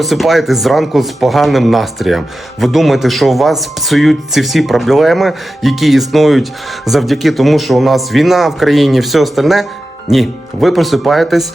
просипаєтесь зранку з поганим настроєм. Ви думаєте, що у вас псують ці всі проблеми, які існують завдяки тому, що у нас війна в країні, все остальне. Ні, ви просипаєтесь,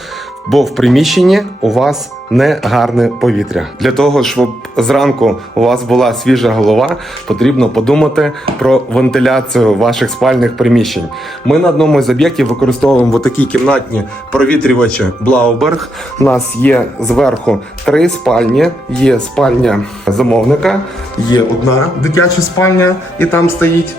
бо в приміщенні у вас не гарне повітря. Для того, щоб зранку у вас була свіжа голова, потрібно подумати про вентиляцію ваших спальних приміщень. Ми на одному з об'єктів використовуємо такі кімнатні провітрювачі Блауберг. У нас є зверху три спальні. Є спальня замовника, є одна дитяча спальня, і там стоїть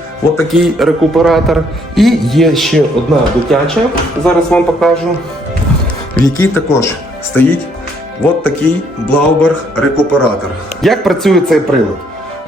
такий рекуператор. І є ще одна дитяча. Зараз вам покажу в якій також стоїть от такий Блауберг рекуператор. Як працює цей прилад?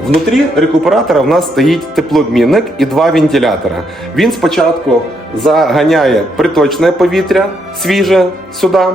Внутрі рекуператора в нас стоїть теплообмінник і два вентилятора. Він спочатку заганяє приточне повітря свіже сюди,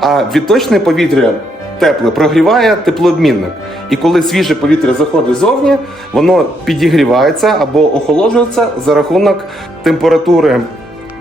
а відточне повітря тепле прогріває теплообмінник. І коли свіже повітря заходить зовні, воно підігрівається або охолоджується за рахунок температури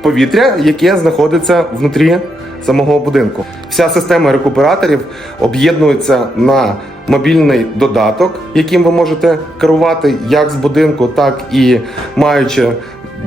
повітря, яке знаходиться внутрі самого будинку. Вся система рекуператорів об'єднується на мобільний додаток, яким ви можете керувати як з будинку, так і маючи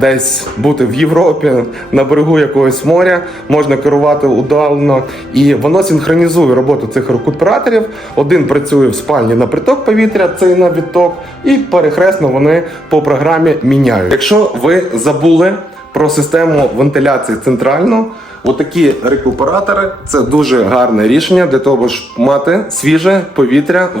десь бути в Європі на берегу якогось моря, можна керувати удалено, і воно синхронізує роботу цих рекуператорів. Один працює в спальні на приток повітря, цей на відток, і перехресно вони по програмі міняють. Якщо ви забули про систему вентиляції центральну. Отакі рекуператори це дуже гарне рішення для того, щоб мати свіже повітря в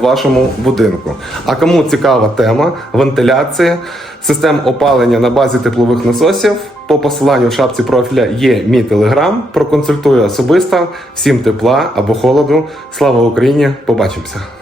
вашому будинку. А кому цікава тема вентиляції, систем опалення на базі теплових насосів, по посиланню в шапці профіля є мій телеграм. Проконсультую особисто. Всім тепла або холоду. Слава Україні! Побачимося!